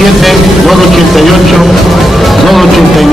288, 289, 290,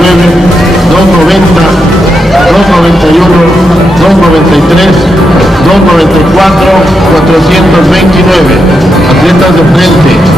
291, 293, 294, 429, 430, 431, 432,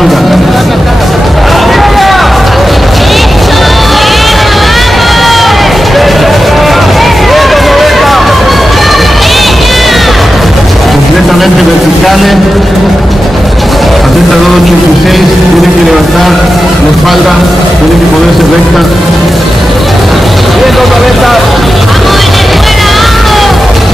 De espalda.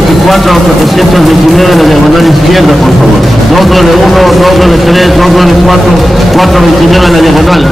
294 a 429 de la diagonal izquierda, por favor. 291, 293, 294, 429 en la diagonal.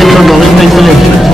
293.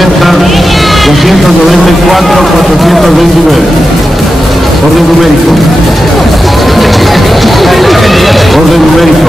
429. Orden numérico. Orden numérico.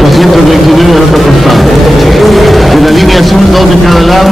429 del otro costado. De la línea azul, dos de cada lado.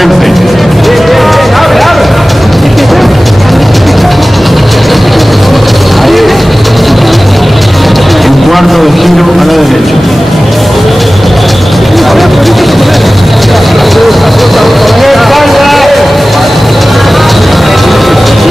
Frente. Un cuarto de giro a la derecha.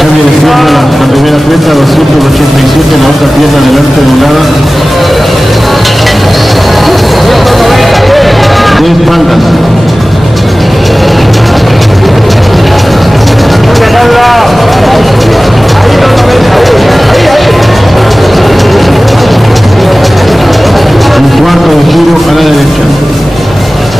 Cambio de pierna la, la primera atleta, 287, la otra pierna delante. De espaldas.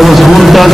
Todos juntas.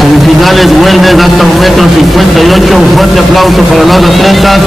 Semifinales vuelven hasta un metro 58. Un fuerte aplauso para las atletas.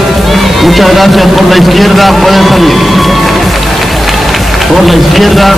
Muchas gracias por la izquierda. Pueden salir. Por la izquierda.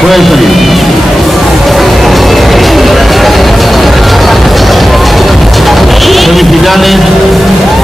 Pueden salir. Semifinales,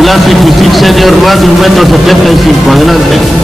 Classic Physique Senior, más de un metro 75. Adelante.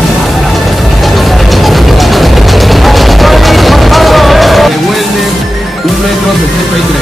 Un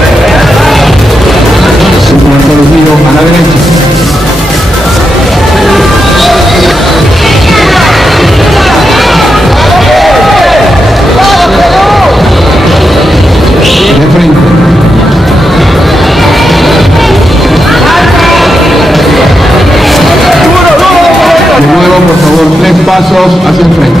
por favor, tres pasos hacia el frente.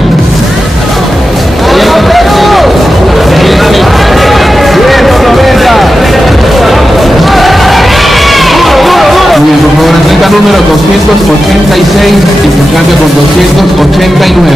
Muy bien, por favor, atleta número 286 intercambio con 289.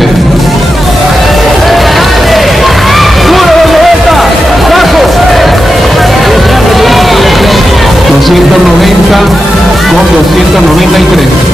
$290 con 293.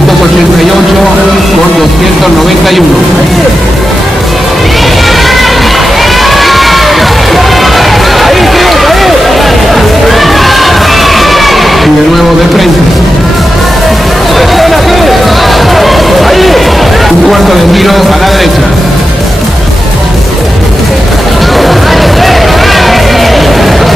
288 con 291.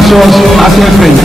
Pasos hacia el frente.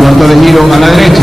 Cuarto de giro a la derecha.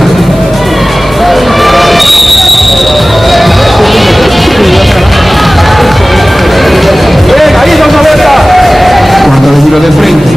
Cuarto de giro de frente.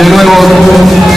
De nuevo,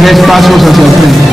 tres pasos hacia el frente.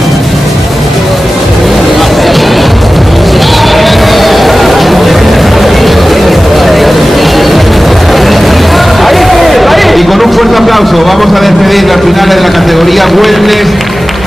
Y con un fuerte aplauso vamos a despedir las finales de la categoría Wellness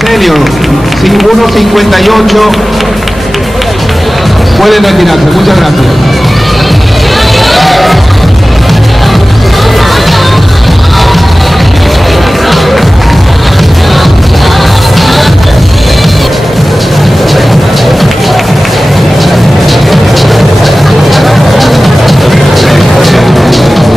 Senior. 1.58. Pueden retirarse. Muchas gracias.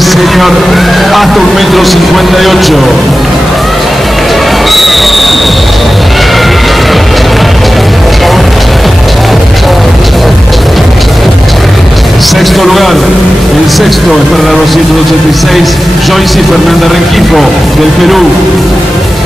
Señor hasta un metro cincuenta y ocho. Sexto lugar, el sexto es para la 286, Joyce Fernanda Renquifo del Perú.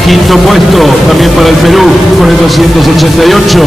Quinto puesto también para el Perú con el 288,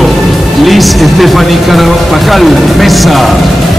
Liz Stephanie Carvajal Mesa.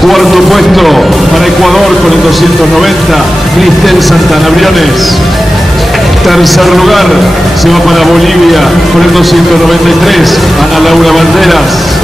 Cuarto puesto para Ecuador con el 290, Cristel Santana Briones. Tercer lugar se va para Bolivia con el 293, Ana Laura Banderas.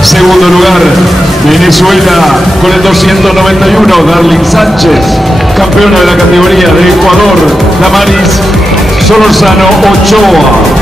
Segundo lugar, Venezuela con el 291, Darling Sánchez. Campeona de la categoría de Ecuador, Damaris Solorzano Ochoa.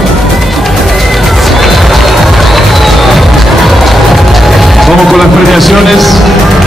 Con las premiaciones.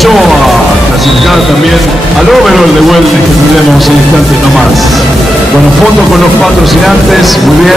Ochoa, clasificada también al overall de Wellness que tendremos en instantes nomás. Bueno, foto con los patrocinantes, muy bien.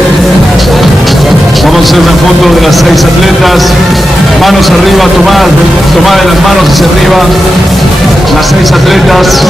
Vamos a hacer una foto de las seis atletas. Manos arriba, tomar, tomar las manos hacia arriba. Las seis atletas.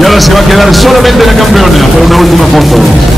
Y ahora se va a quedar solamente la campeona para una última foto.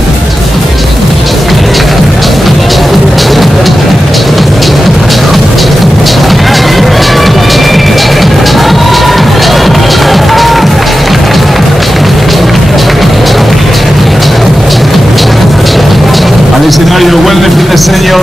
Al escenario Wellness Fitness Senior,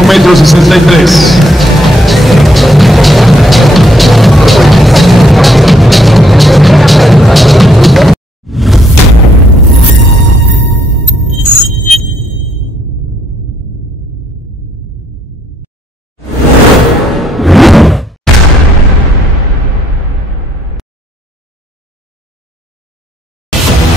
1 metro 63.